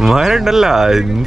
ഉമ്മാരുണ്ടല്ല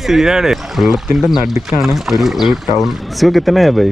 സീനാണ്? വെള്ളത്തിന്റെ നടുക്കാണ് ഒരു ഒരു ടൗൺ സുഖം എത്തണയാ ബൈ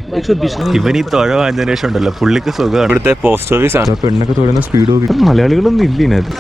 ഇവൻ ഈ തുഴ വാങ്ങിയതിനു ശേഷം ഉണ്ടല്ലോ പുള്ളിക്ക് സുഖമാണ്. ഇവിടുത്തെ പോസ്റ്റ് ഓഫീസ് ആണ്. പെണ്ണൊക്കെ തുഴയുന്ന സ്പീഡ് നോക്കി മലയാളികളൊന്നും ഇല്ല ഇതിനകത്ത്.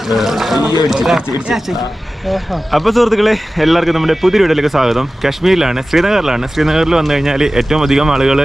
അപ്പോൾ സുഹൃത്തുക്കളെ എല്ലാവർക്കും നമ്മുടെ പുതിയ വീഡിയോയിലേക്ക് സ്വാഗതം. കാശ്മീരിലാണ് ശ്രീനഗറിലാണ്. ശ്രീനഗറിൽ വന്നു കഴിഞ്ഞാൽ ഏറ്റവും അധികം ആളുകൾ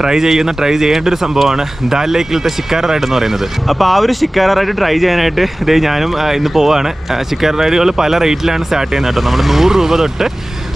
ട്രൈ ചെയ്യുന്ന ട്രൈ ചെയ്യേണ്ട ഒരു സംഭവമാണ് ദാൽ ലേക്കിലത്തെ ഷിക്കാർ റൈഡ് എന്ന് പറയുന്നത്. അപ്പോൾ ആ ഒരു ഷിക്കാർ റൈഡ് ട്രൈ ചെയ്യാനായിട്ട് ഇതേ ഞാനും ഇന്ന് പോവാണ്. ഷിക്കാർ റൈഡുകൾ പല റേറ്റിലാണ് സ്റ്റാർട്ട് ചെയ്യുന്നത് കേട്ടോ. നമ്മൾ നൂറ് രൂപ തൊട്ട്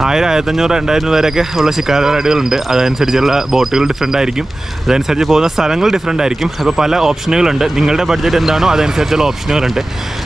ആയിരം ആയിരത്തഞ്ഞൂറ് രണ്ടായിരം വരെയൊക്കെ ഉള്ള ശിക്കാര റൈഡുകളുണ്ട്. അതനുസരിച്ചുള്ള ബോട്ടുകൾ ഡിഫറെന്റ് ആയിരിക്കും. അതനുസരിച്ച് പോകുന്ന സ്ഥലങ്ങൾ ഡിഫറെന്റ് ആയിരിക്കും. അപ്പോൾ പല ഓപ്ഷനുകളുണ്ട്. നിങ്ങളുടെ ബഡ്ജറ്റ് എന്താണോ അതനുസരിച്ചുള്ള ഓപ്ഷനുകളുണ്ട്.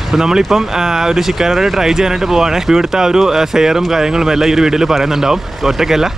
അപ്പോൾ നമ്മളിപ്പം ഒരു ശിക്കാര റൈഡ് ട്രൈ ചെയ്യാനായിട്ട് പോവുകയാണെങ്കിൽ ഇവിടുത്തെ ആ ഒരു ഫെയറും കാര്യങ്ങളും എല്ലാം ഈ ഒരു വീഡിയോയിൽ പറയുന്നുണ്ടാവും. ഒറ്റയ്ക്കല്ല.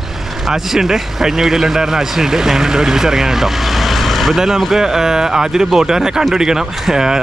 ആശിഷുണ്ട്. കഴിഞ്ഞ വീഡിയോയിൽ ഉണ്ടായിരുന്ന ആശിഷുണ്ട്. രണ്ടുപേരും ഒരുമിച്ച് ഇറങ്ങാൻ അപ്പോൾ എന്തായാലും നമുക്ക് ആദ്യം ഒരു ബോട്ടുകാരനെ കണ്ടുപിടിക്കണം.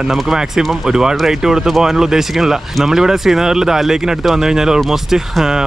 നമുക്ക് മാക്സിമം ഒരുപാട് റേറ്റ് കൊടുത്ത് പോകാനുള്ള ഉദ്ദേശിക്കുന്നില്ല. നമ്മളിവിടെ ശ്രീനഗറിൽ ദാലിലേക്കിനടുത്ത് വന്നു കഴിഞ്ഞാൽ ഓൾമോസ്റ്റ്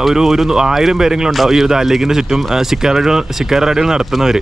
ഒരു ഒരു ആയിരം പേരെങ്കിലും ഉണ്ടാവും ഈ ഒരു ദാലിലേക്കിന്റെ ചുറ്റും ശിക്കാർ ശിക്കാര റൈഡുകൾ നടത്തുന്നവർ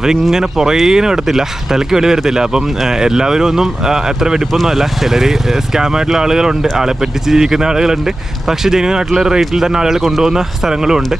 അവരിങ്ങനെ പുറകേനും എടുത്തില്ല തലയ്ക്ക് വെളി വരത്തില്ല. അപ്പം എല്ലാവരും ഒന്നും അത്ര വെടിപ്പൊന്നും അല്ല. ചിലർ സ്കാം ആയിട്ടുള്ള ആളുകളുണ്ട്. ആളെ പറ്റിച്ച് ജീവിക്കുന്ന ആളുകളുണ്ട്. പക്ഷേ ജെന്യൂൻ ആയിട്ടുള്ള റേറ്റിൽ തന്നെ ആളുകൾ കൊണ്ടുപോകുന്ന സ്ഥലങ്ങളും ഉണ്ട്.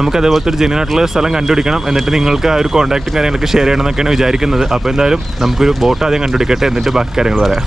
നമുക്ക് അതേപോലത്തെ ഒരു ജെന്യൂൻ ആയിട്ടുള്ള സ്ഥലം കണ്ടുപിടിക്കണം. എന്നിട്ട് നിങ്ങൾക്ക് ആ ഒരു കോൺടാക്റ്റും കാര്യങ്ങളൊക്കെ ഷെയർ ചെയ്യണം എന്നൊക്കെയാണ് വിചാരിക്കുന്നത്. അപ്പോൾ എന്തായാലും നമുക്കൊരു ബോട്ട് ആദ്യം കണ്ടുപിടിക്കട്ടെ എന്നിട്ട് ബാക്കി കാര്യങ്ങൾ പറയാം.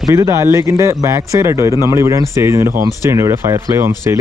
അപ്പോൾ ഇത് ദാൽ ലേക്കിന്റെ ബാക്ക് സൈഡ് ആയിട്ട് വരും. നമ്മൾ ഇവിടെയാണ് സ്റ്റേ ചെയ്യുന്നത്. ഹോം സ്റ്റേ ഉണ്ട് ഇവിടെ ഫയർഫ്ലൈ ഹോം സ്റ്റേയിൽ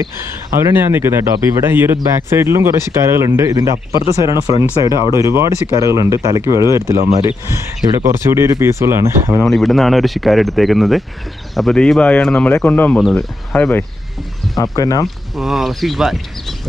അവിടെയാണ് ഞാൻ നിൽക്കുന്നത് കേട്ടോ. അപ്പോൾ ഇവിടെ ഈ ഒരു ബാക്ക് സൈഡിലും കുറേ ശിക്കാരകളുണ്ട്. ഇതിന്റെ അപ്പുറത്തെ സൈഡാണ് ഫ്രണ്ട് സൈഡ് അവിടെ ഒരുപാട് ശിക്കാരകളുണ്ട്. തലയ്ക്ക് വെളിവ് വരത്തില്ല അവന്മാർ ഇവിടെ കുറച്ചുകൂടി ഒരു പീസ്ഫുൾ ആണ്. അപ്പോൾ നമ്മൾ ഇവിടെ നിന്നാണ് ഒരു ശിക്കാര എടുത്തേക്കുന്നത്. അപ്പോൾ ഈ ബായാണ് നമ്മളെ കൊണ്ടുപോകാൻ പോകുന്നത്. ഹായ് ബൈ ആപ്കാ നാം റഫീഖ് ഭായ്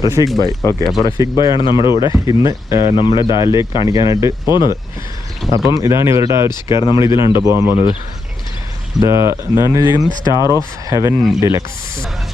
റഫീഖ് ഭായ് ഓക്കെ അപ്പോൾ റഫീഖ് ഭായ് ആണ് നമ്മുടെ കൂടെ ഇന്ന് നമ്മളെ ദാലിലേക്ക് കാണിക്കാനായിട്ട് പോകുന്നത്. അപ്പം ഇതാണ് ഇവരുടെ ആ ഒരു ശിക്കാരം. നമ്മൾ ഇതിലാണ് പോകാൻ പോകുന്നത്? The star of heaven deluxe.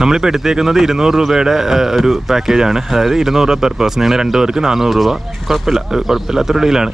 നമ്മളിപ്പോൾ എടുത്തേക്കുന്നത് ഇരുന്നൂറ് രൂപയുടെ ഒരു പാക്കേജാണ്. അതായത് ഇരുന്നൂറ് രൂപ പെർ പേഴ്സൺ. ഞങ്ങൾ രണ്ട് പേർക്ക് നാനൂറ് രൂപ. കുഴപ്പമില്ല. കുഴപ്പമില്ലാത്തൊരു ഡീലാണ്.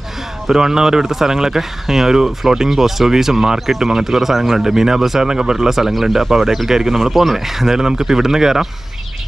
ഒരു വൺ അവർ ഇവിടുത്തെ സ്ഥലങ്ങളൊക്കെ ഒരു ഫ്ലോട്ടിംഗ് പോസ്റ്റ് ഓഫീസും മാർക്കറ്റും അങ്ങനത്തെ കുറേ സ്ഥലങ്ങളുണ്ട്. മീനാ ബസാർ എന്നൊക്കെ പറഞ്ഞിട്ടുള്ള സ്ഥലങ്ങളുണ്ട്. അപ്പോൾ അവിടേക്കൊക്കെ ആയിരിക്കും നമ്മൾ പോകുന്നത്. എന്തായാലും നമുക്കിപ്പോൾ ഇവിടുന്ന് കയറാം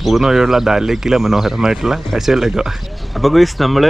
പോകുന്ന വഴിയുള്ള ദാലിലേക്കിലെ മനോഹരമായിട്ടുള്ള കാഴ്ചകളിലേക്ക് അപ്പോൾ ഗുയിസ് നമ്മൾ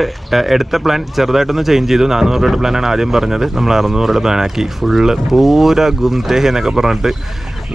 എടുത്ത പ്ലാൻ ചെറുതായിട്ടൊന്ന് ചേഞ്ച് ചെയ്തു. നാനൂറ് രൂപയുടെ പ്ലാനാണ് ആദ്യം പറഞ്ഞത്. നമ്മൾ അറുന്നൂറ് രൂപയുടെ പ്ലാനാക്കി ഫുള്ള് പൂര ഗുംതേഹ എന്നൊക്കെ പറഞ്ഞിട്ട്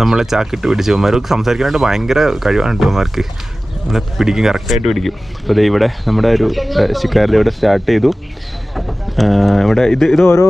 നമ്മളെ ചാക്കിട്ട് പിടിച്ചു. ഇവന്മാർക്ക് സംസാരിക്കാനായിട്ട് ഭയങ്കര കഴിവാണ് ഇവന്മാർക്ക്. നമ്മളെ പിടിക്കും കറക്റ്റായിട്ട് പിടിക്കും. അപ്പോൾ ഇവിടെ നമ്മുടെ ഒരു ശിക്കാരിൽ ഇവിടെ സ്റ്റാർട്ട് ചെയ്തു. ഇവിടെ ഇത് ഇത് ഓരോ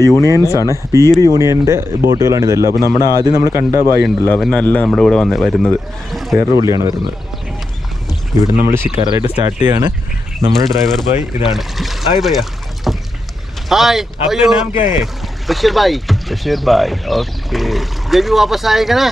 യൂണിയൻസ് ആണ് അപ്പോൾ ഈ ഒരു യൂണിയൻ്റെ ബോട്ടുകളാണ് ഇതെല്ലാം അപ്പോൾ നമ്മുടെ ആദ്യം നമ്മൾ കണ്ട ബായി ഉണ്ടല്ലോ അവനല്ല നമ്മുടെ കൂടെ വന്ന് വരുന്നത് വേറൊരു പുള്ളിയാണ് വരുന്നത് ഇവിടെ നമ്മൾ ശിക്കാരായിട്ട് സ്റ്റാർട്ട് ചെയ്യാണ് നമ്മുടെ ഡ്രൈവർ ബായ് ഇതാണ് ഹായ് ഭയ്യ हाय आपका नाम क्या है बशीर भाई बशीर भाई ओके जब भी वापस आएगा ना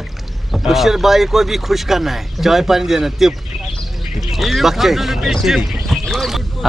बशीर भाई को भी खुश करना है चाय पानी देना टिप बच्चे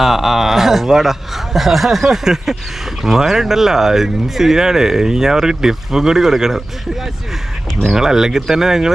ആ ആ സീനാണ്. ഇനി അവർക്ക് ടിപ്പും കൂടി കൊടുക്കണം. ഞങ്ങൾ അല്ലെങ്കിൽ തന്നെ ഞങ്ങൾ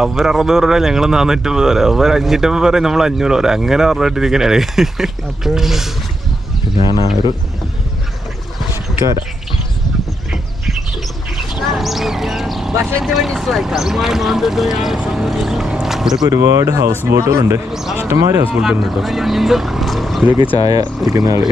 അവർ അറുന്നൂറ് രൂപ ഞങ്ങൾ നാനൂറ്റമ്പത് രൂപ അവർ അഞ്ഞൂറ്റമ്പത് പറയും നമ്മൾ അഞ്ഞൂറ് രൂപ അങ്ങനെ പറഞ്ഞിട്ടിരിക്കണേ ഇതാണ് ആ ഒരു ശിക്കാര ഇവിടെയൊക്കെ ഒരുപാട് ഹൗസ് ബോട്ടുകളുണ്ട് ഇഷ്ടംമാതിരി ഹൗസ് ബോട്ടുകളുണ്ട് കേട്ടോ. ഇതൊക്കെ ചായ ഇരിക്കുന്ന ആൾ.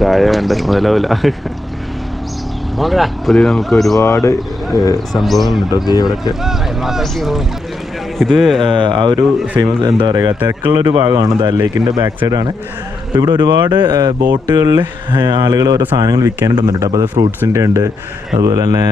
ചായ വേണ്ട മുതലാവില്ല. പുതിയ നമുക്ക് ഒരുപാട് സംഭവങ്ങളുണ്ട് കേട്ടോ. ഇവിടെയൊക്കെ ഇത് ആ ഒരു ഫേമസ് എന്താ പറയുക തിരക്കുള്ള ഒരു ഭാഗമാണ്. ദാൽ ലേക്കിന്റെ ബാക്ക് സൈഡാണ് അപ്പോൾ ഇവിടെ ഒരുപാട് ബോട്ടുകളിൽ ആളുകൾ ഓരോ സാധനങ്ങൾ വിൽക്കാനായിട്ട് വന്നിട്ടുണ്ട്. അപ്പോൾ അത് ഫ്രൂട്ട്സിന്റെ ഉണ്ട്. അതുപോലെ തന്നെ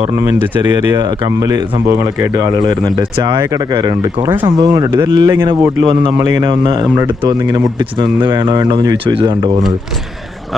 ഓർണമെന്റ് ചെറിയ ചെറിയ കമ്മൽ സംഭവങ്ങളൊക്കെ ആയിട്ട് ആളുകൾ വരുന്നുണ്ട്. ചായക്കടക്കാരുണ്ട്. കുറേ സംഭവങ്ങളുണ്ട്. ഇതെല്ലാം ഇങ്ങനെ ബോട്ടിൽ വന്ന് നമ്മളിങ്ങനെ വന്ന് നമ്മുടെ അടുത്ത് വന്ന് ഇങ്ങനെ മുട്ടിച്ച് നിന്ന് വേണോ വേണോ എന്ന് ചോദിച്ചു ചോദിച്ചതാണ് പോകുന്നത്.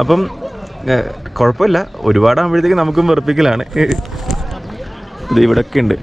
അപ്പം കുഴപ്പമില്ല. ഒരുപാടാകുമ്പോഴത്തേക്ക് നമുക്കും വെറുപ്പിക്കലാണ്. ഇത് ഇവിടെയൊക്കെ ഉണ്ട്.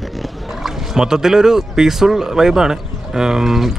മൊത്തത്തിലൊരു പീസ്ഫുൾ വൈബാണ്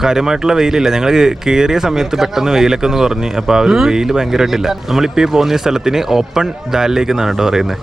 കാര്യമായിട്ടുള്ള വെയിലില്ല. ഞങ്ങൾ കയറിയ സമയത്ത് പെട്ടെന്ന് വെയിലൊക്കെ ഒന്ന് കുറഞ്ഞ് അപ്പോൾ ആ ഒരു വെയിൽ ഭയങ്കരമായിട്ടില്ല നമ്മളിപ്പോൾ ഈ പോകുന്ന സ്ഥലത്തിന് ഓപ്പൺ ഡാലിലേക്ക് എന്നാണ് കേട്ടോ പറയുന്നത്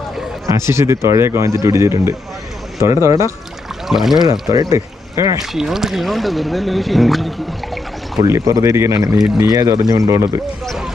ആശിഷ് ഇത് തുഴയൊക്കെ വാങ്ങിച്ചിട്ട് പിടിച്ചിട്ടുണ്ട്. തുഴടാ പുള്ളി പുറത്തെ ഇരിക്കാനാണ് നീ നീയാ ചൊറഞ്ഞു കൊണ്ടുപോകുന്നത്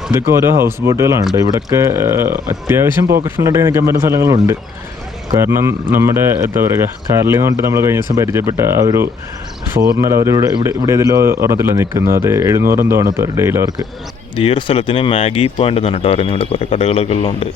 ഇതൊക്കെ ഓരോ ഹൗസ് ബോട്ടുകളാണ് ഇവിടൊക്കെ ഇവിടെയൊക്കെ അത്യാവശ്യം പോക്കറ്റ് ഫ്രണ്ടായിട്ട് നിൽക്കാൻ പറ്റുന്ന സ്ഥലങ്ങളുണ്ട്. കാരണം നമ്മുടെ എന്താ പറയുക കാറിൽ നിന്നുകൊണ്ട് നമ്മൾ കഴിഞ്ഞ ദിവസം പരിചയപ്പെട്ട ആ ഒരു ഫോറിനർ അവർ ഇവിടെ ഇവിടെ ഇവിടെ ഇതിലോ ഒരെണ്ണത്തിലാണ് നിൽക്കുന്നത് അത് എഴുന്നൂറ് ആണ് പെർ ഡേയിൽ അവർക്ക്. ഈ ഒരു സ്ഥലത്തിന് മാഗി പോയിന്റ് എന്നാണ് കേട്ടോ പറയുന്നത്. ഇവിടെ കുറേ കടകളൊക്കെ ഉള്ളതുകൊണ്ട്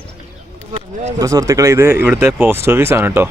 അപ്പോൾ സുഹൃത്തുക്കളെ ഇത് ഇവിടുത്തെ പോസ്റ്റ് ഓഫീസ് ആണ് കേട്ടോ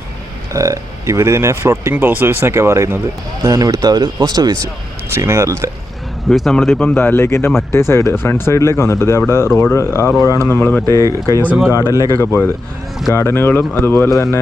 ഇവരിതിനെ ഇതിനെ ഫ്ലോട്ടിംഗ് പോസ്റ്റ് ഓഫീസ് എന്നൊക്കെ പറയുന്നത്. അതാണ് ഇവിടുത്തെ ആ ഒരു പോസ്റ്റ് ഓഫീസ് ശ്രീനഗറിലത്തെ. ബീച്ച് നമ്മളിതിപ്പം ദാലേക്കിന്റെ മറ്റേ സൈഡ് ഫ്രണ്ട് സൈഡിലേക്ക് വന്നിട്ട് അവിടെ റോഡ് ആ റോഡാണ് നമ്മൾ മറ്റേ കഴിഞ്ഞ ദിവസം ഗാർഡനിലേക്കൊക്കെ പോയത്. ഗാർഡനുകളും അതുപോലെ തന്നെ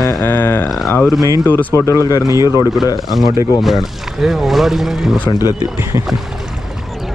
ആ, ഒരു മെയിൻ ടൂറിസ്റ്റ് സ്പോട്ടുകളൊക്കെ ആയിരുന്നു ഈ ഒരു റോഡിൽ കൂടെ അങ്ങോട്ടേക്ക് പോകുമ്പോഴാണ്. ഫ്രണ്ടിലെത്തി.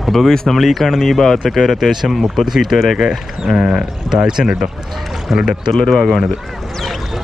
അപ്പോൾ ബീസ് നമ്മൾ ഈ കാണുന്ന ഈ ഭാഗത്തൊക്കെ ഒരു അത്യാവശ്യം മുപ്പത് ഫീറ്റ് വരെയൊക്കെ താഴ്ച ഉണ്ട് കേട്ടോ നല്ല ഡെപ്തുള്ളൊരു ഭാഗമാണിത്.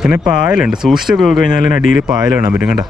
പിന്നെ പായലുണ്ട്. സൂക്ഷിച്ചൊക്കെ പോയി കഴിഞ്ഞാൽ അടിയിൽ പായൽ കാണാൻ പറ്റും കണ്ട.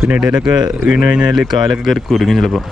പിന്നെ ഇടയിലൊക്കെ വീണ് കഴിഞ്ഞാൽ കാലൊക്കെ കയറി കുരുങ്ങും ചിലപ്പോൾ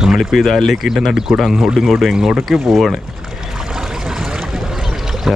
നമ്മളിപ്പോൾ ഇതാലിലേക്ക് ഇട്ട് നടുക്കൂടെ അങ്ങോട്ടും ഇങ്ങോട്ടും എങ്ങോട്ടൊക്കെ പോവാണ്.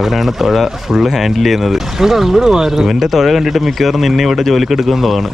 അവരാണ് തുഴ ഫുള്ള് ഹാൻഡിൽ ചെയ്യുന്നത്. ഇവന്റെ തുഴ കണ്ടിട്ട് മിക്കവാറും നിന്നെ ഇവിടെ ജോലിക്ക് എടുക്കുമെന്ന് തോന്നുന്നു.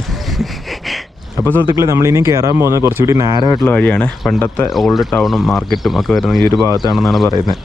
അപ്പോൾ സുഹൃത്തുക്കളെ നമ്മൾ ഇനിയും കയറാൻ പോകുന്നത് കുറച്ചുകൂടി നാരോ ആയിട്ടുള്ള വഴിയാണ്. പണ്ടത്തെ ഓൾഡ് ടൗണും മാർക്കറ്റും ഒക്കെ വരുന്ന ഈ ഒരു ഭാഗത്താണെന്നാണ് പറയുന്നത്.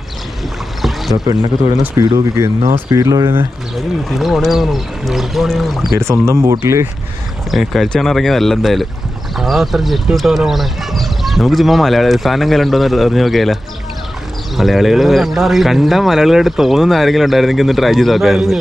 ആ പെണ്ണൊക്കെ തൊഴുന്ന സ്പീഡ് നോക്കി എന്നാ സ്പീഡിൽ തൊഴുന്നത് സ്വന്തം ബോട്ടിൽ കഴിച്ചാണ് ഇറങ്ങിയതല്ല എന്തായാലും. ആ അത്ര ജെറ്റ് വിട്ടോലെ പോണേ. നമുക്ക് ചുമ്മാ മലയാളി സാധനം കയ്യിലുണ്ടോന്ന് അറിഞ്ഞു നോക്കിയല്ല മലയാളികൾ കണ്ട മലയാളികളായിട്ട് തോന്നുന്ന ആരെങ്കിലും ഉണ്ടായിരുന്നെങ്കിൽ ഒന്ന് ട്രൈ ചെയ്ത് നോക്കായിരുന്നു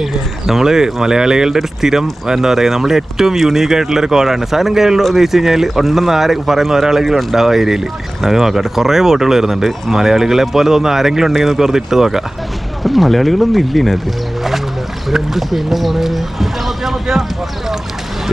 നമ്മൾ മലയാളികളുടെ ഒരു സ്ഥിരം എന്താ പറയുക നമ്മുടെ ഏറ്റവും യൂണീക്ക് ആയിട്ടുള്ള ഒരു കോഡാണ്. സാധനം കയ്യിലുണ്ടോ എന്ന് വെച്ച് കഴിഞ്ഞാൽ ഉണ്ടെന്ന് ആരെ പറയുന്ന ഒരാളെങ്കിലും ഉണ്ടാവും ഏരിയയിൽ നമുക്ക് നോക്കട്ടെ കുറേ ബോട്ടുകൾ വരുന്നുണ്ട്. മലയാളികളെ പോലെ തോന്നുന്ന ആരെങ്കിലും ഉണ്ടെങ്കിൽ നമുക്ക് വെറുതെ ഇട്ട് നോക്കാം. മലയാളികളൊന്നും ഇല്ല ഇതിനകത്ത്. ഒരു എന്ത് സ്പീഡിലാണ് പോണേ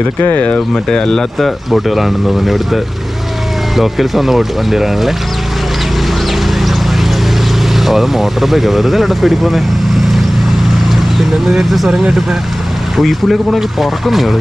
ഇതൊക്കെ മറ്റേ അല്ലാത്ത ബോട്ടുകളാണെന്ന് തോന്നുന്നു. ഇവിടുത്തെ ലോക്കൽസ് വന്ന പോയിട്ട് വണ്ടികളാണല്ലേ ഓ അത് മോട്ടോർ ബൈക്കാണ് വെറുതെ അല്ല സ്പീഡിൽ പോന്നെ? പിന്നെന്ന് വിചാരിച്ച സ്വരം കേട്ടിപ്പോ ഓ ഈ പുള്ളിയൊക്കെ പോണെങ്കിൽ പറക്കും ഇയാൾ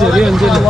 ചെറിയ അഞ്ചല്ലേ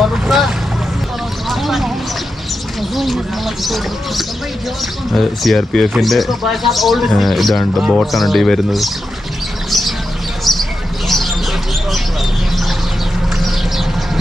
സി ആർ പി എഫിന്റെ ഇതാണ് ബോട്ടാണ് ഈ വരുന്നത്.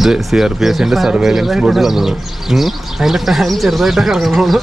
ഇത് സി ആർ പി എഫിന്റെ സർവേലൻസ് ബോർഡ് വന്നത്. ഇവിടുത്തെ അതിന്റെ ഫാൻ ചെറുതായിട്ട് ഇറങ്ങണോളൂ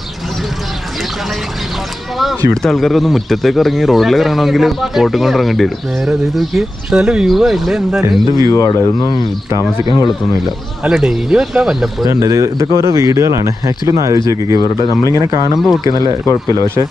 ഇവിടുത്തെ ആൾക്കാർക്കൊന്നും മുറ്റത്തേക്ക് ഇറങ്ങി റോഡിലേക്ക് ഇറങ്ങണമെങ്കിൽ ബോട്ടും കൊണ്ട് ഇറങ്ങേണ്ടി വരും. നേരെ നോക്കി നല്ല വ്യൂ ആയില്ലേ എന്ത് വ്യൂ ആണ് ഇതൊന്നും താമസിക്കാൻ കൊള്ളത്തൊന്നുമില്ല. അല്ല ഡെയിലി പറ്റില്ല വല്ലപ്പോഴും. ഇതുണ്ട് ഇതൊക്കെ ഓരോ വീടുകളാണ്. ആക്ച്വലി ഒന്ന് ആലോചിച്ച് നോക്കി ഇവരുടെ നമ്മളിങ്ങനെ കാണുമ്പോൾ ഓക്കെ നല്ല കുഴപ്പമില്ല. പക്ഷേ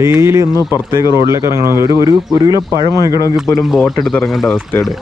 ഡെയിലി ഒന്ന് പുറത്തേക്ക് റോഡിലേക്ക് ഇറങ്ങണമെങ്കിൽ ഒരു ഒരു കിലോ പഴം വാങ്ങിക്കണമെങ്കിൽ പോലും ബോട്ട് എടുത്ത് ഇറങ്ങേണ്ട അവസ്ഥയുടെ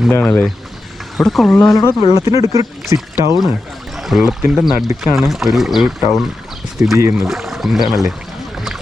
എന്താണല്ലേ ഇവിടെ കൊള്ളാലോടെ വെള്ളത്തിന്റെ അടുക്കൊരു ടൗണ് വെള്ളത്തിന്റെ നടുക്കാണ് ഒരു ഒരു ടൗൺ സ്ഥിതി ചെയ്യുന്നത്. എന്താണല്ലേ?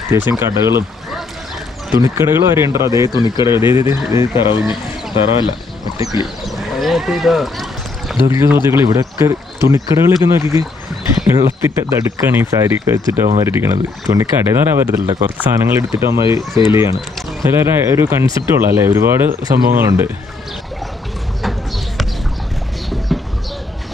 അത്യാവശ്യം കടകളും തുണിക്കടകളും വരെ ഉണ്ടോ അതേ തുണിക്കട ഇതേ ഇതേ തറവിഞ്ഞ്. തറവല്ല ഒറ്റ കിളി ഇതൊക്കെ ചോദ്യങ്ങൾ ഇവിടെയൊക്കെ തുണിക്കടകളൊക്കെ നോക്കി വെള്ളത്തിന്റെ നടുക്കാണ് ഈ സാരി വെച്ചിട്ട് അവന്മാർ ഇരിക്കണത്. തുണിക്കടയെന്ന് പറയാൻ പറ്റത്തില്ല കുറച്ച് സാധനങ്ങൾ എടുത്തിട്ട് അവന്മാർ സെയിൽ ചെയ്യാണ്. അതിലൊരു ഒരു കൺസെപ്റ്റ് ഉള്ള അല്ലേ ഒരുപാട് സംഭവങ്ങളുണ്ട്.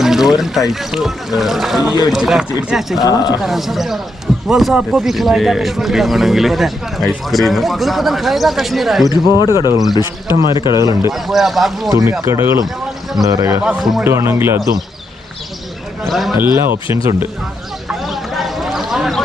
എന്തോരം ടൈപ്പ് ഐസ്ക്രീം ഒരുപാട് കടകളുണ്ട് ഇഷ്ടംമാതിരി കടകളുണ്ട്. തുണിക്കടകളും എന്താ പറയുക ഫുഡ് വേണമെങ്കിൽ അതും എല്ലാ ഓപ്ഷൻസും ഉണ്ട്.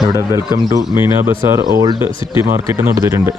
ഇവിടെ welcome to Meena Bazaar old city market എന്ന് എടുത്തിട്ടുണ്ട്.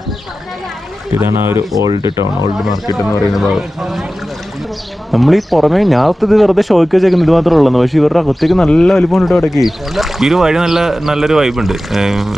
ഇതാണ് ആ ഒരു ഓൾഡ് ടൗൺ ഓൾഡ് മാർക്കറ്റ് എന്ന് പറയുന്ന ഭാഗം. നമ്മൾ ഈ പുറമേ ഞാനത് ഇത് വെറുതെ ഷോയ്ക്ക് വെച്ചേക്കുന്നത് ഇത് മാത്രമേ ഉള്ളൂ. പക്ഷേ ഇവരുടെ അകത്തേക്ക് നല്ല വലിപ്പമുണ്ട് ഉണ്ട് ഇടയ്ക്ക് ഈ വഴി നല്ല നല്ലൊരു വൈബുണ്ട്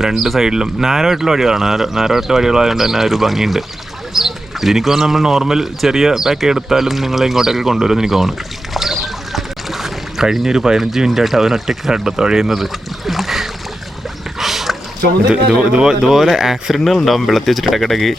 രണ്ട് സൈഡിലും നാരോ വഴികളാണ്. നാരോ ആയിട്ടുള്ള വഴികളായതുകൊണ്ട് തന്നെ ഒരു ഭംഗിയുണ്ട്. ഇതെനിക്ക് തോന്നുന്നു നമ്മൾ നോർമൽ ചെറിയ പാക്ക് എടുത്താലും നിങ്ങളെ ഇങ്ങോട്ടേക്ക് കൊണ്ടുവരുമെന്ന് എനിക്ക് തോന്നുന്നു. കഴിഞ്ഞൊരു പതിനഞ്ച് മിനിറ്റ് ആയിട്ട് അവൻ കണ്ടു തുഴയുന്നത്. ഇത് ഇത് ഇതുപോലെ ആക്സിഡന്റുകൾ ഉണ്ടാവും. വെള്ളത്തിൽ വെച്ചിട്ട് ഇടയ്ക്കിടയ്ക്ക്.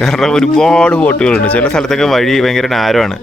കാരണം ഒരുപാട് ബോട്ടുകളുണ്ട് ചില സ്ഥലത്തൊക്കെ വഴി ഭയങ്കര നാരമാണ്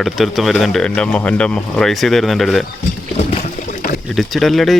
അടുത്തടുത്തും വരുന്നുണ്ട്. എന്റെ അമ്മ എന്റെ അമ്മ. റൈസ് ചെയ്ത് തരുന്നുണ്ട് അടുത്ത്. ഇടിച്ചിടല്ലടേ.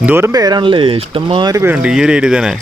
എന്തോരം പേരാണല്ലേ? ഇഷ്ടംമാതിരി പേരുണ്ട് ഈ ഒരു ഏരിയ തന്നെ.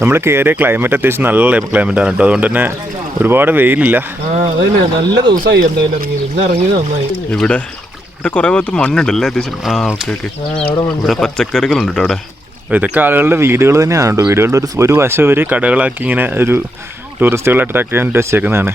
നമ്മൾ കയറിയ ക്ലൈമറ്റ് അത്യാവശ്യം നല്ല ക്ലൈമറ്റ് ആണ് കേട്ടോ. അതുകൊണ്ട് തന്നെ ഒരുപാട് വെയിലില്ല. നല്ല ദിവസമായി എന്തായാലും ഇറങ്ങിയത്. ഇന്ന് ഇറങ്ങിയത് നന്നായി. ഇവിടെ ഇവിടെ കുറേ ഭാഗത്ത് മണ്ണുണ്ടല്ലേ അത്യാവശ്യം? ആ ഓക്കെ ഓക്കെ ഇവിടെ പച്ചക്കറികളുണ്ട് കേട്ടോ അവിടെ. ഇതൊക്കെ ആളുകളുടെ വീടുകൾ തന്നെയാണ് കേട്ടോ. വീടുകളുടെ ഒരു ഒരു വശം ഒരു കടകളാക്കി ഇങ്ങനെ ഒരു ടൂറിസ്റ്റുകളെ അട്രാക്ട് ചെയ്യാൻ വേണ്ടി വെച്ചേക്കുന്നതാണ്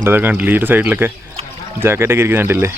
ഇതൊക്കെ കണ്ടില്ലേ? ഈ ഒരു സൈഡിലൊക്കെ ജാക്കറ്റൊക്കെ ഇരിക്കുന്നുണ്ടല്ലേ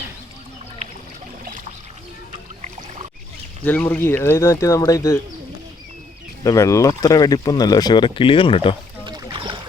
ജൽമുർഗി അതായത് മറ്റേ നമ്മുടെ ഇത്. വെള്ളം അത്ര വെടിപ്പൊന്നുമല്ല പക്ഷെ കുറേ കിളികളുണ്ട് കേട്ടോ.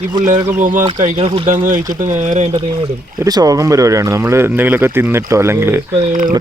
ഈ പിള്ളേരൊക്കെ പോകുമ്പോൾ കഴിക്കണ ഫുഡ് അങ്ങ് കഴിച്ചിട്ട് നേരെ അതിന്റെ അകത്തേക്ക് വിടും ഒരു ശോകം പരിപാടിയാണ്. നമ്മൾ എന്തെങ്കിലുമൊക്കെ തിന്നിട്ടോ അല്ലെങ്കിൽ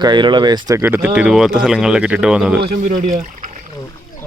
കയ്യിലുള്ള വേസ്റ്റ് ഒക്കെ എടുത്തിട്ട് ഇതുപോലത്തെ സ്ഥലങ്ങളിലൊക്കെ ഇട്ടിട്ട് പോകുന്നത്. മോശം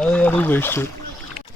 അത് അത് ഉപേക്ഷിച്ചു.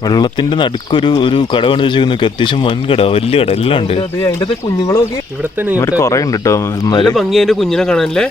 വെള്ളത്തിന്റെ നടുക്കൊരു ഒരു കട കൊണ്ട് വെച്ചിരിക്കുന്നു. അത്യാവശ്യം വൻ കട വലിയ കട എല്ലാം ഉണ്ട്. അതിന്റെ കുഞ്ഞുങ്ങൾ നോക്കി. ഇവിടെ തന്നെ ഇവർ കുറെ ഉണ്ട് കേട്ടോ നല്ല ഭംഗി അതിന്റെ കുഞ്ഞിനെ കാണാനല്ലേ?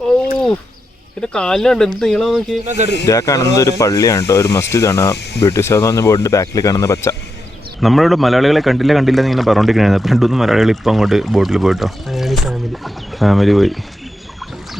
ഓ ഇതിന്റെ കാലിലുണ്ട്. എന്ത് നീളം നോക്കി. ഇതാ കാണുന്നത് ഒരു പള്ളിയാണ് കേട്ടോ ഒരു മസ്ജിദാണ് ബ്യൂട്ടിഷ് എന്ന് പറഞ്ഞ ബോർഡിന്റെ ബാക്കിൽ കാണുന്ന പച്ച. നമ്മളിവിടെ മലയാളികളെ കണ്ടില്ല കണ്ടില്ല എന്ന് ഇങ്ങനെ പറഞ്ഞോണ്ടിരിക്കണായിരുന്നു. അപ്പം രണ്ടുമൂന്ന് മലയാളികൾ ഇപ്പം അങ്ങോട്ട് ബോട്ടിൽ പോയിട്ടോ. ഫാമിലി ഫാമിലി പോയി.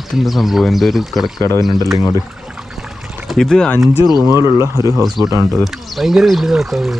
ഇതെന്താ സംഭവം? എന്തൊരു കടക്കടവനുണ്ടല്ലോ ഇങ്ങോട്ട്. ഇത് അഞ്ച് റൂമുകളുള്ള ഒരു ഹൗസ് ബോട്ടാണ് കേട്ടോ ഭയങ്കര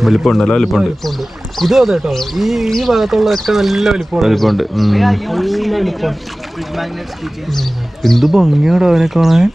വലിപ്പമുണ്ടല്ലോ വലിപ്പമുണ്ട്. വലിപ്പമുണ്ട്. ഇതും അതെ കേട്ടോ. ഈ ഈ ഭാഗത്തുള്ളതൊക്കെ നല്ല വലിപ്പമുണ്ട്. വലിപ്പമുണ്ട്. എന്ത് ഭംഗിയാടോ അവനെ കാണാൻ.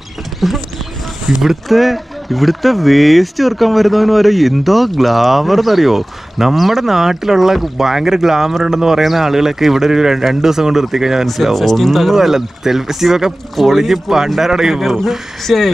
ഇവിടുത്തെ ഇവിടുത്തെ വേസ്റ്റ് ചേർക്കാൻ വരുന്നവന് വരെ എന്തോ ഗ്ലാമർ എന്നറിയോ? നമ്മുടെ നാട്ടിലുള്ള ഭയങ്കര ഗ്ലാമർ ഉണ്ടെന്ന് പറയുന്ന ആളുകളൊക്കെ ഇവിടെ ഒരു രണ്ട് ദിവസം കൊണ്ട് നിർത്തി കഴിഞ്ഞാൽ മനസ്സിലാവും. ഒന്നുമല്ല സെൽഫിസ്റ്റീവൊക്കെ പൊളിഞ്ഞ് പണ്ടാരടങ്ങി പോകും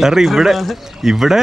കാരണം ഇവിടെ ഇവിടെ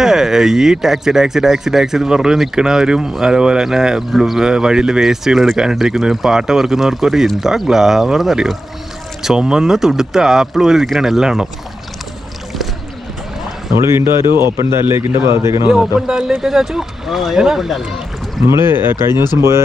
ഈ ടാക്സി ടാക്സി ടാക്സി ടാക്സി എന്ന് പറഞ്ഞ് നിൽക്കുന്നവരും അതുപോലെ തന്നെ വഴിയിൽ വേസ്റ്റുകൾ എടുക്കാനിട്ടിരിക്കുന്നവരും പാട്ട വെറുക്കുന്നവർക്കും ഒരു എന്താ ഗ്ലാമർ എന്നറിയോ? ചുമന്ന് തുടുത്ത് ആപ്പിൾ പോലെ ഇരിക്കണം എല്ലാം നമ്മൾ വീണ്ടും ആ ഒരു ഓപ്പൺ ദാലിലേക്കിന്റെ ഭാഗത്തേക്കാണ് വന്നത് നമ്മൾ കഴിഞ്ഞ ദിവസം പോയ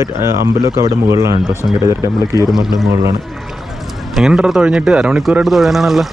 അമ്പലമൊക്കെ അവിടെ മുകളിലാണ് കേട്ടോ ശങ്കരാചാര്യ ടെമ്പിൾ കീരുമറിന്റെ മുകളിലാണ്. എങ്ങനെ തൊഴഞ്ഞിട്ട്? അരമണിക്കൂറായിട്ട് തൊഴാനാണല്ലോ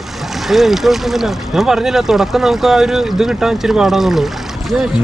എനിക്ക് കുഴപ്പമൊന്നുമില്ല. ഞാൻ പറഞ്ഞില്ല തുടക്കം നമുക്ക് ആ ഒരു ഇത് കിട്ടാൻ ഇച്ചിരി പാടാന്നുള്ളൂ.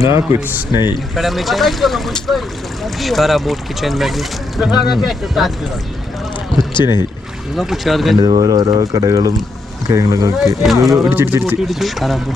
ना कुछ नहीं कुछ नहीं ഇതുപോലെ ഓരോ കടകളും കാര്യങ്ങളൊക്കെ ഓക്കെ ഇടിച്ചിടിച്ചിടിച്ച്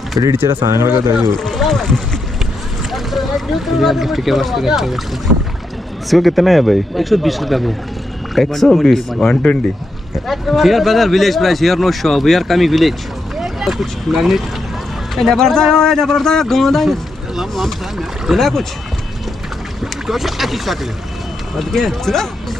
ഇവിടെ ഇടിച്ചാൽ സാധനങ്ങളൊക്കെ തരു.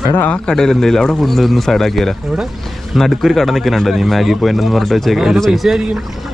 എടാ ആ കടയിൽ എന്തെങ്കിലും അവിടെ കൊണ്ടുവന്ന് സൈഡാക്കിയാലോ നടുക്കൊരു കട നിൽക്കുന്നുണ്ട്. നീ മാഗി പോയിന്റ് എന്ന് പറഞ്ഞിട്ട്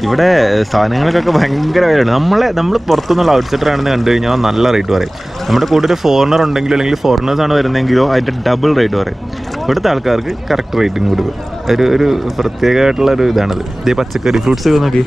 ഇവിടെ സാധനങ്ങൾക്കൊക്കെ ഭയങ്കര വിലയാണ് നമ്മളെ നമ്മൾ പുറത്തുനിന്നുള്ള ഔട്ട്സൈഡർ ആണെന്ന് കണ്ടു കഴിഞ്ഞാൽ നല്ല റേറ്റ് പറയും. നമ്മുടെ കൂടെ ഒരു ഫോറിനർ ഉണ്ടെങ്കിലും അല്ലെങ്കിൽ ഫോറിനേഴ്സ് ആണ് വരുന്നതെങ്കിലോ അതിന്റെ ഡബിൾ റേറ്റ് പറയും. ഇവിടുത്തെ ആൾക്കാർക്ക് കറക്റ്റ് റേറ്റും കൊടുക്കും ഒരു ഒരു പ്രത്യേകമായിട്ടുള്ള ഒരു ഇതാണത്. ഇതേ പച്ചക്കറി ഫ്രൂട്ട്സ് ഒക്കെ നോക്കി.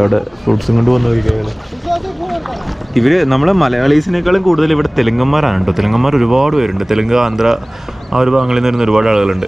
അവിടെ ഫ്രൂട്ട്സും കൊണ്ട് വന്നു നോക്കിയാൽ ഇവർ നമ്മളെ മലയാളീസിനേക്കാളും കൂടുതൽ ഇവിടെ തെലുങ്കന്മാരാണ് കേട്ടോ. തെലുങ്കന്മാർ ഒരുപാട് പേരുണ്ട്. തെലുങ്ക് ആന്ധ്ര ആ ഒരു ഭാഗങ്ങളിൽ നിന്ന് വരുന്ന ഒരുപാട് ആളുകളുണ്ട്.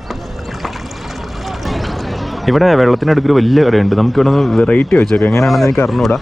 ഇവിടെ വെള്ളത്തിനടുക്ക് അടുക്കൊരു വലിയ കടയുണ്ട്. നമുക്ക് ഇവിടെ നിന്ന് റേറ്റ് വെച്ചേക്കാം. എങ്ങനെയാണെന്ന് എനിക്ക് അറിഞ്ഞൂടാ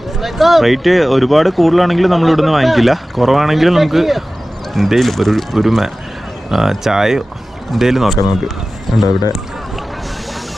റേറ്റ് ഒരുപാട് കൂടുതലാണെങ്കിലും നമ്മൾ ഇവിടെ നിന്ന് വാങ്ങിക്കില്ല. കുറവാണെങ്കിലും നമുക്ക് എന്തേലും ഒരു ഒരു ചായയോ എന്തേലും നോക്കാം നമുക്ക്. ഉണ്ടോ ഇവിടെ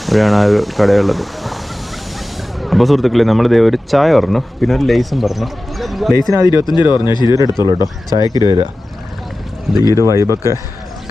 ഇവിടെയാണ് ആ ഒരു കടയുള്ളത്. അപ്പോൾ സുഹൃത്തുക്കളെ നമ്മൾ ദേ ഒരു ചായ പറഞ്ഞു. പിന്നെ ഒരു ലേസും പറഞ്ഞു. ലേസിന് ആദ്യം ഇരുപത്തഞ്ച് രൂപ പറഞ്ഞു. പക്ഷേ ഇരുപത് എടുത്തോളൂ കേട്ടോ. ചായക്ക് ഇരുപത് രൂപ. ഈ ഒരു വൈബൊക്കെ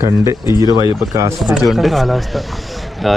കണ്ട് ഈ ഒരു വൈബൊക്കെ ആസ്വദിച്ചുകൊണ്ട് കാലാവസ്ഥ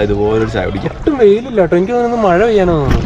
ഇതുപോലൊരു ചായ കുടിക്കാം. ഒട്ടും വെയിലില്ല കേട്ടോ എനിക്ക് തോന്നുന്നു മഴ പെയ്യാനോ തോന്നുന്നു.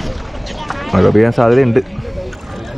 മഴ പെയ്യാൻ സാധ്യതയുണ്ട്.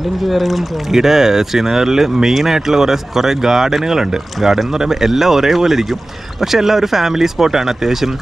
അല്ലാണ്ട് എനിക്ക് വേറെ ഒന്നും തോന്നുന്നു ഇവിടെ ശ്രീനഗറിൽ മെയിൻ ആയിട്ടുള്ള കുറേ കുറേ ഗാർഡനുകളുണ്ട്. ഗാർഡൻ എന്ന് പറയുമ്പോൾ എല്ലാം ഒരേപോലെ ഇരിക്കും. പക്ഷേ എല്ലാം ഒരു ഫാമിലി സ്പോട്ടാണ് അത്യാവശ്യം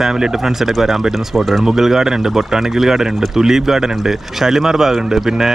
ഫാമിലി ആയിട്ട് ഫ്രണ്ട്സ് ആയിട്ടൊക്കെ വരാൻ പറ്റുന്ന സ്പോട്ടാണ് മുഗൾ ഗാർഡൻ ഉണ്ട് ബൊട്ടാണിക്കൽ ഗാർഡൻ ഉണ്ട് തുലീപ് ഗാർഡൻ ഉണ്ട് ഷാലിമാർ ബാഗ് ഉണ്ട് പിന്നെ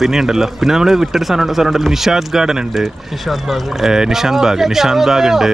പിന്നെ ഉണ്ടല്ലോ. പിന്നെ നമ്മൾ വിട്ടൊരു സ്ഥലം സ്ഥലം ഉണ്ടല്ലോ. നിഷാദ് ഗാർഡൻ ഉണ്ട്. നിഷാദ് ബാഗ് നിഷാദ് നിഷാന്ത് ബാഗ് നിഷാന്ത് ബാഗ് ഉണ്ട്.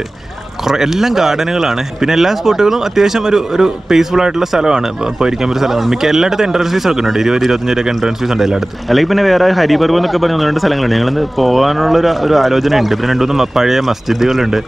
കുറേ എല്ലാം ഗാർഡനുകളാണ്. പിന്നെ എല്ലാ സ്പോട്ടുകളും അത്യാവശ്യം ഒരു ഒരു പീസ്ഫുൾ ആയിട്ടുള്ള സ്ഥലമാണ്. പോയിരിക്കാൻ ഒരു സ്ഥലമാണ്. മിക്ക എല്ലായിടത്തും എൻട്രൻസ് ഫീസ് ഒക്കെ ഉണ്ട് ഇരുപത് ഇരുപത്തഞ്ച് രൂപ എൻട്രൻസ് ഫീസ് ഉണ്ട് എല്ലായിടത്തും. അല്ലെങ്കിൽ പിന്നെ വേറെ ഹരിപർവ് എന്നൊക്കെ പറഞ്ഞ ഒന്ന് രണ്ട് സ്ഥലങ്ങളുണ്ട്. ഞങ്ങളിന്ന് പോകാനുള്ള ഒരു ആലോചന ഉണ്ട്. പിന്നെ രണ്ടു മൂന്ന് പഴയ മസ്ജിദുകളുണ്ട്.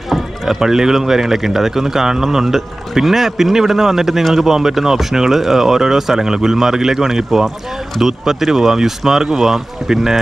പള്ളികളും കാര്യങ്ങളൊക്കെ ഉണ്ട്. അതൊക്കെ ഒന്ന് കാണണം എന്നുണ്ട് പിന്നെ പിന്നെ ഇവിടുന്ന് വന്നിട്ട് നിങ്ങൾക്ക് പോകാൻ പറ്റുന്ന ഓപ്ഷനുകൾ ഓരോരോ സ്ഥലങ്ങൾ. ഗുൽമാർഗിലേക്ക് വേണമെങ്കിൽ പോവാം. ദൂത്പത്തിരി പോവാം. യുസ്മാർഗ് പോവാം. പിന്നെ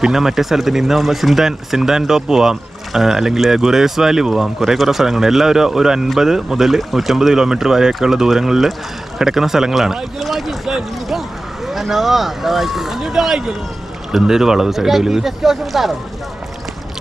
പിന്നെ മറ്റേ സ്ഥലത്തിന് ഇന്ന് സിന്താൻ സിന്താൻ ടോപ്പ് പോവാം. അല്ലെങ്കിൽ ഗുരേസ് വാലി പോവാം. കുറേ കുറേ സ്ഥലങ്ങളുണ്ട്. എല്ലാം ഒരു ഒരു അൻപത് മുതൽ നൂറ്റമ്പത് കിലോമീറ്റർ വരെയൊക്കെയുള്ള ദൂരങ്ങളിൽ കിടക്കുന്ന സ്ഥലങ്ങളാണ്. എന്തൊരു വളവ് സൈഡിൽ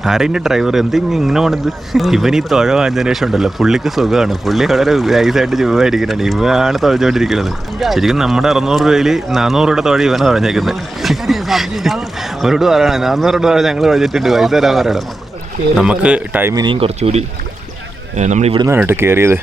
ആരെന്റെ ഡ്രൈവർ എന്തെങ്കിലും ഇങ്ങനെ പോണത്? ഇവൻ ഈ തുഴ വാങ്ങിയതിനു ഉണ്ടല്ലോ. പുള്ളിക്ക് സുഖമാണ്. പുള്ളി വളരെ ഐസായിട്ട് ചുവായിരിക്കുന്നത് ഇവനാണ് തുഴച്ചുകൊണ്ടിരിക്കുന്നത് ശരിക്കും നമ്മുടെ അറുന്നൂറ് രൂപയിൽ നാനൂറ് രൂപയുടെ തുഴ ഇവനെ തുഴഞ്ഞേക്കുന്നത്. അവരോട് പറയണം. നാനൂറ് രൂപ ഞങ്ങൾ തുഴഞ്ഞിട്ടുണ്ട്. പൈസ തരാൻ പറയണം. നമുക്ക് ടൈം ഇനിയും കുറച്ചുകൂടി നമ്മൾ ഇവിടെ നിന്നാണ് കേട്ടോ കയറിയത്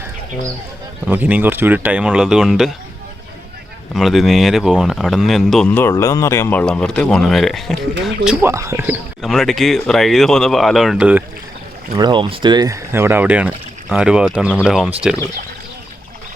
നമുക്ക് ഇനിയും കുറച്ചുകൂടി ടൈം ഉള്ളത് കൊണ്ട് നമ്മളിത് നേരെ പോവാണ്. അവിടെ നിന്ന് എന്തോ എന്തോ ഉള്ളതെന്ന് അറിയാൻ പാടില്ല. വെറുതെ പോകണം വരെ ചുമ്മാ. നമ്മളിടയ്ക്ക് റൈഡ് ചെയ്ത് പോകുന്ന പാലമുണ്ട് നമ്മുടെ ഹോം സ്റ്റേ ഇവിടെ അവിടെയാണ്. ആ ഒരു ഭാഗത്താണ് നമ്മുടെ ഹോം സ്റ്റേ ഉള്ളത്.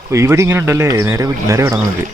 അപ്പോൾ ഇവിടെ ഇങ്ങനെ ഉണ്ടല്ലേ? നേരെ നേരെ വിടാൻ നമുക്ക്.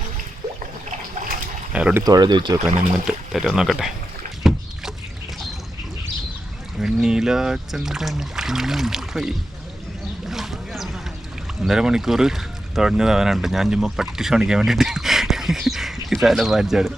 ആരോടി തുഴ ചോദിച്ചു നോക്കാം ഞാൻ എന്നിട്ട് തരുമോ നോക്കട്ടെ വെണ്ണീല ചന്ദന കിണ്ണം പോയി. ഒന്നര മണിക്കൂർ തുടഞ്ഞത് അവനുണ്ട് ഞാൻ ചുമ്മാ പട്ടി ക്ഷണിക്കാൻ വേണ്ടിയിട്ട് ഇതാല വായിച്ചാട്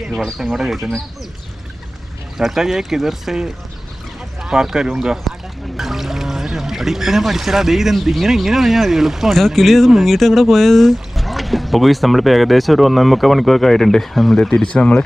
ഇത് വളർച്ച എങ്ങോട്ടാ കയറ്റുന്നത് ചാച്ചാ ഏ കിതർസെ പാർക്കരൂങ്ക ഇപ്പൊ ഞാൻ പഠിച്ചടാ. ഏകദേശം ഒരു ഒന്നേ മുക്കാൽ മണിക്കൂറൊക്കെ ആയിട്ടുണ്ട്. നമ്മൾ തിരിച്ച് നമ്മൾ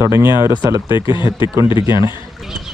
തുടങ്ങിയ ആ ഒരു സ്ഥലത്തേക്ക് എത്തിക്കൊണ്ടിരിക്കുകയാണ്.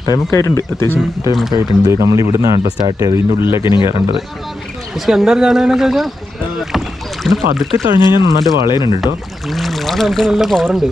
ടൈമൊക്കെ ആയിട്ടുണ്ട് അത്യാവശ്യം ടൈമൊക്കെ ആയിട്ടുണ്ട് നമ്മൾ ഇവിടെ നിന്നാണ് സ്റ്റാർട്ട് ചെയ്തത്. ഇതിന്റെ ഉള്ളിലൊക്കെ ഇനി കയറേണ്ടത്. പിന്നെ പതുക്കെ തഴഞ്ഞു കഴിഞ്ഞാൽ നന്നായിട്ട് വളയനുണ്ട് കേട്ടോ നല്ല പവറുണ്ട്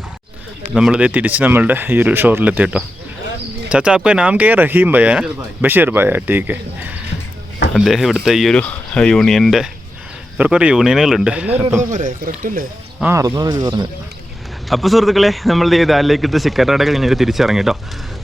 നമ്മളിത് തിരിച്ച് നമ്മളുടെ ഈ ഒരു ഷോറിലെത്തി കേട്ടോ ചാച്ച ആപ്ക നാം കെ റഹീം ഭയ ബഷീർ ഭയ ടീക്ക് അദ്ദേഹം ഇവിടുത്തെ ഈ ഒരു യൂണിയന്റെ ഇവർക്കൊരു യൂണിയനുകളുണ്ട് ആ അറുന്നൂറ് പറഞ്ഞത് പറഞ്ഞു. അപ്പോൾ സുഹൃത്തുക്കളെ നമ്മൾ ദാലിലേക്കത്തെ ചിക്കറ്റാടൊക്കെ കഴിഞ്ഞിട്ട് തിരിച്ചിറങ്ങി കേട്ടോ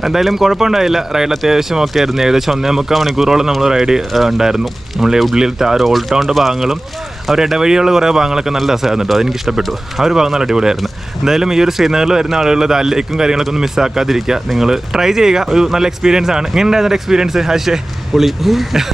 എന്തായാലും കുഴപ്പമുണ്ടായില്ല. റൈഡ് അത്യാവശ്യം ഒക്കെ ആയിരുന്നു. ഏകദേശം ഒന്നേ മുക്കാൽ മണിക്കൂറോളം നമ്മൾ റൈഡ് ഉണ്ടായിരുന്നു. നമ്മളെ ഉള്ളിലത്തെ ആ ഒരു ഓൾഡ് ടൗണിന്റെ ഭാഗങ്ങളും അവർ ഇടവഴിയുള്ള കുറേ ഭാഗങ്ങളൊക്കെ നല്ല രസമായിരുന്നു കേട്ടോ അതെനിക്ക് ഇഷ്ടപ്പെട്ടു. ആ ഒരു ഭാഗം നല്ല അടിപൊളിയായിരുന്നു. എന്തായാലും ഈ ഒരു ശ്രീനഗറിൽ വരുന്ന ആളുകൾ ദാലിലേക്കും കാര്യങ്ങളൊക്കെ ഒന്നും മിസ്സാക്കാതിരിക്കുക നിങ്ങൾ ട്രൈ ചെയ്യുക. ഒരു നല്ല എക്സ്പീരിയൻസ് ആണ്. എങ്ങനെ ഉണ്ടായിരുന്നു എക്സ്പീരിയൻസ് ഹാഷേ പൊളി.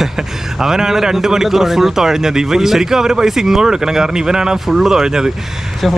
അവനാണ് രണ്ട് മണിക്കൂർ ഫുൾ തുഴഞ്ഞത്. ഇവ ശരിക്കും അവർ പൈസ ഇങ്ങോട്ട് എടുക്കണം. കാരണം ഇവനാണ് ഫുള്ള് തുഴഞ്ഞത്.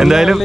എന്തായാലും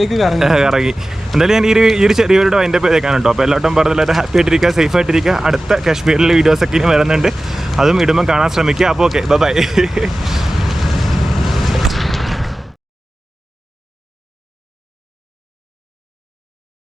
ഇറങ്ങി. എന്തായാലും ഞാൻ ഈ ഒരു ഈ ഒരു ചെറിയൊരു അതിന്റെ പേരേക്കാണ് കേട്ടോ അപ്പോൾ എല്ലാവരും പറഞ്ഞില്ലാത്ത ഹാപ്പി ആയിട്ടിരിക്കുക സേഫ് ആയിട്ടിരിക്കുക. അടുത്ത കാശ്മീരിലെ വീഡിയോസൊക്കെ ഇനി വരുന്നുണ്ട്. അതും ഇടുമ്പോൾ കാണാൻ ശ്രമിക്കുക. അപ്പോൾ ഓക്കെ ബൈ